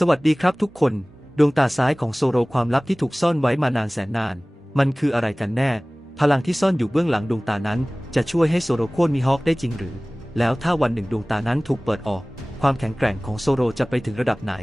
สวัสดีครับทุกคน ดวงตาซ้ายของโซโรความลับที่ถูกซ่อนไว้มานานแสนนาน มันคืออะไรกันแน่ พลังที่ซ่อนอยู่เบื้องหลังดวงตานั้น จะช่วยให้โซโรโค่นมีฮอคได้จริงหรือ แล้วถ้าวันหนึ่งดวงตานั้นถูกเปิดออก ความแข็งแกร่งของโซโรจะไปถึงระดับไหน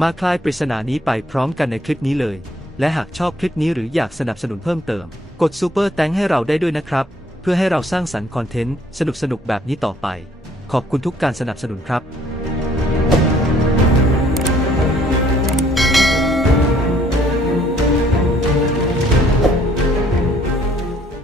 มาคลายปริศนานี้ไปพร้อมกันในคลิปนี้เลย และหากชอบคลิปนี้หรืออยากสนับสนุนเพิ่มเติม กดซูเปอร์แตงให้เราได้ด้วยนะครับ เพื่อให้เราสร้างสรรค์คอนเทนต์สนุกๆแบบนี้ต่อไป ขอบคุณทุกการสนับสนุนครับ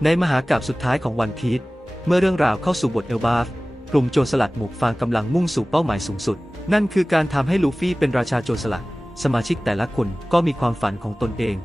ในมหากาบสุดท้ายของวันพีชเมื่อเรื่องราวเข้าสู่บทเอลบาฟกลุ่มโจรสลัดหมวกฟางกำลังมุ่งสู่เป้าหมายสูงสุด นั่นคือการทำให้ลูฟี่เป็นราชาโจรสลัด สมาชิกแต่ละคนก็มีความฝันของตนเอง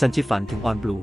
ซันจิฝันถึงออนบลู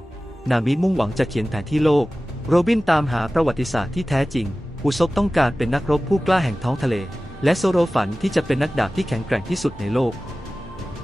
นามิมุ่งหวังจะเขียนแผนที่โลก โรบินตามหาประวัติศาสตร์ที่แท้จริง อุซบต้องการเป็นนักรบผู้กล้าแห่งท้องทะเล และโซโรฝันที่จะเป็นนักดาบที่แข็งแกร่งที่สุดในโลก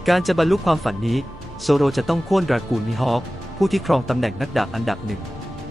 การจะบรรลุความฝันนี้ โซโรจะต้องโค่นดรากูลมิฮอคผู้ที่ครองตำแหน่งนักดาบอันดับหนึ่ง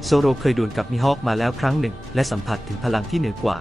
โซโรเคยดวลกับมิฮอคมาแล้วครั้งหนึ่ง และสัมผัสถึงพลังที่เหนือกว่า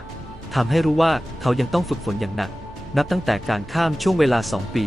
ทำให้รู้ว่าเขายังต้องฝึกฝนอย่างหนัก นับตั้งแต่การข้ามช่วงเวลา 2 ปี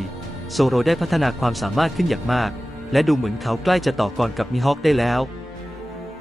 โซโรได้พัฒนาความสามารถขึ้นอย่างมาก และดูเหมือนเขาใกล้จะต่อกรกับมิฮอคได้แล้ว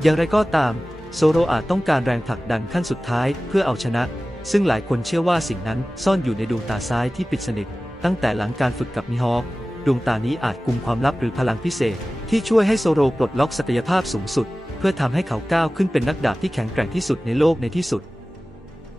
อย่างไรก็ตาม โซโรอาจต้องการแรงผลักดันขั้นสุดท้ายเพื่อเอาชนะ ซึ่งหลายคนเชื่อว่าสิ่งนั้นซ่อนอยู่ในดวงตาซ้ายที่ปิดสนิท ตั้งแต่หลังการฝึกกับมิฮอคดวงตานี้อาจกุมความลับหรือพลังพิเศษ ที่ช่วยให้โซโรปลดล็อกศักยภาพสูงสุด พื่อทำให้เขาก้าวขึ้นเป็นนักดาบที่แข็งแกร่งที่สุดในโลกในที่สุด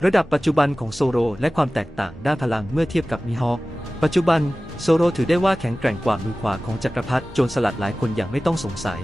ระดับปัจจุบันของโซโรและความแตกต่างด้านพลังเมื่อเทียบกับมิฮอคปัจจุบันโซโรถือได้ว่าแข็งแกร่งกว่ามือขวาของจักรพรรดิโจรสลัดหลายคนอย่างไม่ต้องสงสัย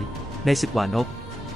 ในศึกวานก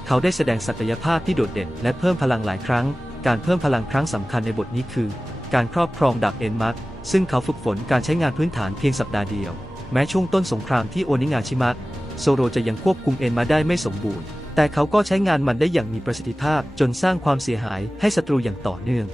เขาได้แสดงศักยภาพที่โดดเด่นและเพิ่มพลังหลายครั้ง การเพิ่มพลังครั้งสำคัญในบทนี้คือ การครอบครองดาบเอ็นมัตซึ่งเขาฝึกฝนการใช้งานพื้นฐานเพียงสัปดาห์เดียว แม้ช่วงต้นสงครามที่โอนิงาชิมัตโซโรจะยังควบคุมเอ็นมาได้ไม่สมบูรณ์ แต่เขาก็ใช้งานมันได้อย่างมีประสิทธิภาพจนสร้างความเสียหายให้ศัตรูอย่างต่อเนื่อง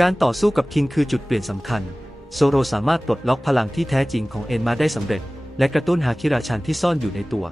การต่อสู้กับคิงคือจุดเปลี่ยนสำคัญ โซโรสามารถปลดล็อกพลังที่แท้จริงของเอ็นมาได้สำเร็จ และกระตุ้นฮาคิราชันที่ซ่อนอยู่ในตัว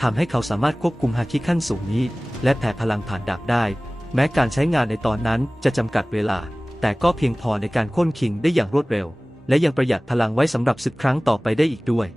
ทำให้เขาสามารถควบคุมฮาคิขั้นสูงนี้ และแผ่พลังผ่านดาบได้ แม้การใช้งานในตอนนั้นจะจำกัดเวลา แต่ก็เพียงพอในการค่นคิงได้อย่างรวดเร็ว และยังประหยัดพลังไว้สำหรับศึกครั้งต่อไปได้อีกด้วย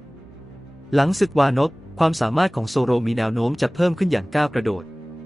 หลังศึกวานพ ความสามารถของโซโรมีแนวโน้มจะเพิ่มขึ้นอย่างก้าวกระโดด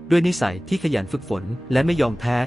ด้วยนิสัยที่ขยันฝึกฝนและไม่ยอมแพ้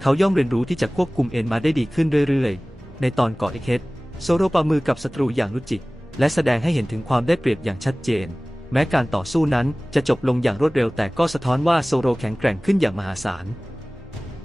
เขาย่อมเรียนรู้ที่จะควบคุมเอ็นมาได้ดีขึ้นเรื่อยๆ ในตอนเกาะเอเคสโซโรประมือกับศัตรูอย่างรุจิตและแสดงให้เห็นถึงความได้เปรียบอย่างชัดเจน แม้การต่อสู้นั้นจะจบลงอย่างรวดเร็ว แต่ก็สะท้อนว่าโซโรแข็งแกร่งขึ้นอย่างมหาศาล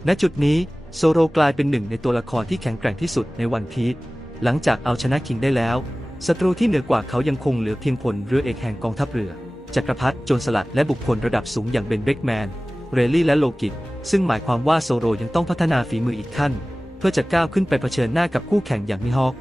ณจุดนี้โซโรกลายเป็นหนึ่งในตัวละครที่แข็งแกร่งที่สุดในวันพีชหลังจากเอาชนะคิงได้แล้ว ศัตรูที่เหนือกว่าเขายังคงเหลือเพียงพลเรือเอกแห่งกองทัพเรือ จักรพรรดิโจรสลัดและบุคคลระดับสูงอย่างเบนเบกแมน เรลลี่และโลกิตซึ่งหมายความว่าโซโรยังต้องพัฒนาฝีมืออีกขั้น เพื่อจะก้าวขึ้นไปเผชิญหน้ากับคู่แข่งอย่างมิฮอค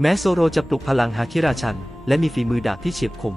แม้โซโรจะปลุกพลังฮาคิราชัน และมีฝีมือดาบที่เฉียบคม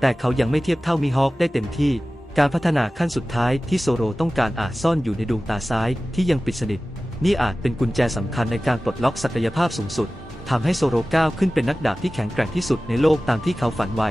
แต่เขายังไม่เทียบเท่ามิฮอคได้เต็มที่ การพัฒนาขั้นสุดท้ายที่โซโรต้องการอาจซ่อนอยู่ในดวงตาซ้ายที่ยังปิดสนิท นี่อาจเป็นกุญแจสำคัญในการปลดล็อกศักยภาพสูงสุด ทำให้โซโรก้าวขึ้นเป็นนักดาบที่แข็งแกร่งที่สุดในโลกตามที่เขาฝันไว้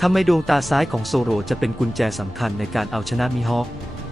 ทำไมดวงตาซ้ายของโซโรจะเป็นกุญแจสำคัญในการเอาชนะมิฮอค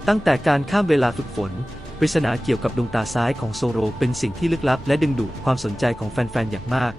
ตั้งแต่การข้ามเวลาฝึกฝน ปริศนาเกี่ยวกับดวงตาซ้ายของโซโรเป็นสิ่งที่ลึกลับ และดึงดูดความสนใจของแฟนๆอย่างมาก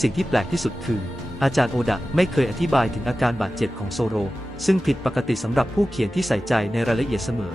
สิ่งที่แปลกที่สุดคือ อาจารย์โอดะไม่เคยอธิบายถึงอาการบาดเจ็บของโซโร ซึ่งผิดปกติสำหรับผู้เขียนที่ใส่ใจในรายละเอียดเสมอ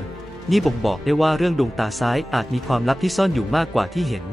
นี่บ่งบอกได้ว่าเรื่องดวงตาซ้ายอาจมีความลับที่ซ่อนอยู่มากกว่าที่เห็น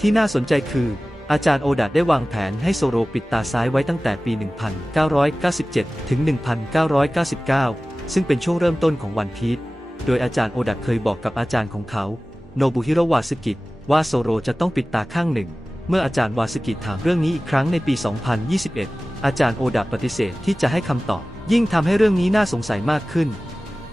ที่น่าสนใจคือ อาจารย์โอดะได้วางแผนให้โซโรปิดตาซ้ายไว้ตั้งแต่ปี 1997 ถึง 1999 ซึ่งเป็นช่วงเริ่มต้นของวันพีชโดยอาจารย์โอดะเคยบอกกับอาจารย์ของเขา โนบุฮิโรวาสกิว่าโซโรจะต้องปิดตาข้างหนึ่ง เมื่ออาจารย์วาสกิถามเรื่องนี้อีกครั้งในปี 2021 อาจารย์โอดะปฏิเสธที่จะให้คำตอบ ยิ่งทำให้เรื่องนี้น่าสงสัยมากขึ้น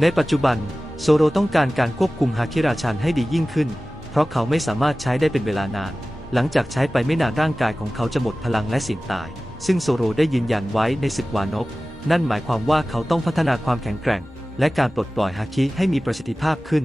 ในปัจจุบัน โซโรต้องการการควบคุมฮาคิราชันให้ดียิ่งขึ้น ราะเขาไม่สามารถใช้ได้เป็นเวลานาน หลังจากใช้ไปไม่นานร่างกายของเขาจะหมดพลังและเสี่ยตาย ซึ่งโซโรได้ยืนยันไว้ในศึกวานพนั่นหมายความว่าเขาต้องพัฒนาความแข็งแกร่ง และการปลดปล่อยฮาคิให้มีประสิทธิภาพขึ้น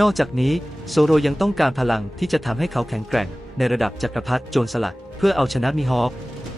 นอกจากนี้โซโรยังต้องการพลังที่จะทำให้เขาแข็งแกร่ง ในระดับจักรพรรดิโจรสลัด เพื่อเอาชนะมิฮอค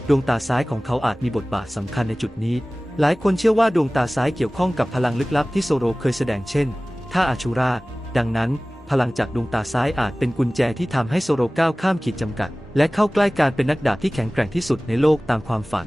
ดวงตาซ้ายของเขาอาจมีบทบาทสำคัญในจุดนี้ หลายคนเชื่อว่าดวงตาซ้ายเกี่ยวข้องกับพลังลึกลับที่โซโรเคยแสดงเช่นท่าอาชูราดังนั้น พลังจากดวงตาซ้ายอาจเป็นกุญแจที่ทำให้โซโรก้าวข้ามขีดจำกัด และเข้าใกล้การเป็นนักดาบที่แข็งแกร่งที่สุดในโลกตามความฝัน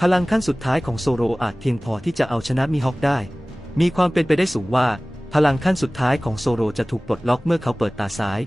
พลังขั้นสุดท้ายของโซโรอาจเพียงพอที่จะเอาชนะมีฮอกได้ มีความเป็นไปได้สูงว่า พลังขั้นสุดท้ายของโซโรจะถูกปลดล็อกเมื่อเขาเปิดตาซ้าย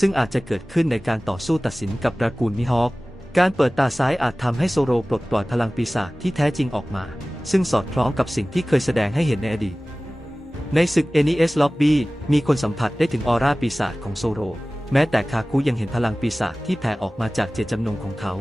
ซึ่งอาจจะเกิดขึ้นในการต่อสู้ตัดสินกับตระกูลมิฮอกการเปิดตาซ้ายอาจทำให้โซโรปลดปล่อยพลังปีศาจที่แท้จริงออกมา ซึ่งสอดคล้องกับสิ่งที่เคยแสดงให้เห็นในอดีต ในศึก NES Lobby มีคนสัมผัสได้ถึงออร่าปีศาจของโซโร แม้แต่คาคุยังเห็นพลังปีศาจที่แผ่ออกมาจากเจตจำนงของเขา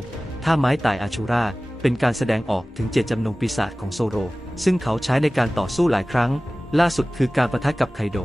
ถ้าไม้ตายอาชูราเป็นการแสดงออกถึงเจตจำนงปีศาจของโซโร ซึ่งเขาใช้ในการต่อสู้หลายครั้ง ล่าสุดคือการประทะกับไคโด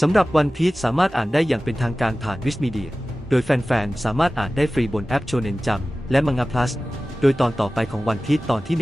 สำหรับวันพีชสามารถอ่านได้อย่างเป็นทางการผ่านวิสมีเดีย โดยแฟนๆ สามารถอ่านได้ฟรีบนแอปโชเนนจัมและมังงะพลัส โดยตอนต่อไปของวันพีชตอนที่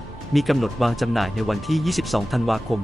1134 มีกำหนดวางจำหน่ายในวันที่ 22 ธันวาคม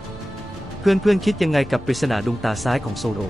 2024 เพื่อนๆคิดยังไงกับปริศนาดวงตาซ้ายของโซโร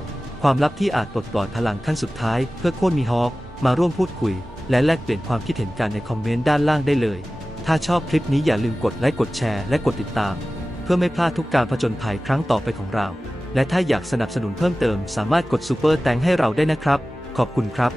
ความลับที่อาจปลดปล่อยพลังขั้นสุดท้าย เพื่อโค่นมีฮอคมาร่วมพูดคุย และแลกเปลี่ยนความคิดเห็นกันในคอมเมนต์ด้านล่างได้เลย ถ้าชอบคลิปนี้อย่าลืมกดไลค์กดแชร์และกดติดตาม เพื่อไม่พลาดทุกการผจญภัยครั้งต่อไปของเรา และถ้าอยากสนับสนุนเพิ่มเติม สามารถกดซูเปอร์แตงให้เราได้นะครับ ขอบคุณครับ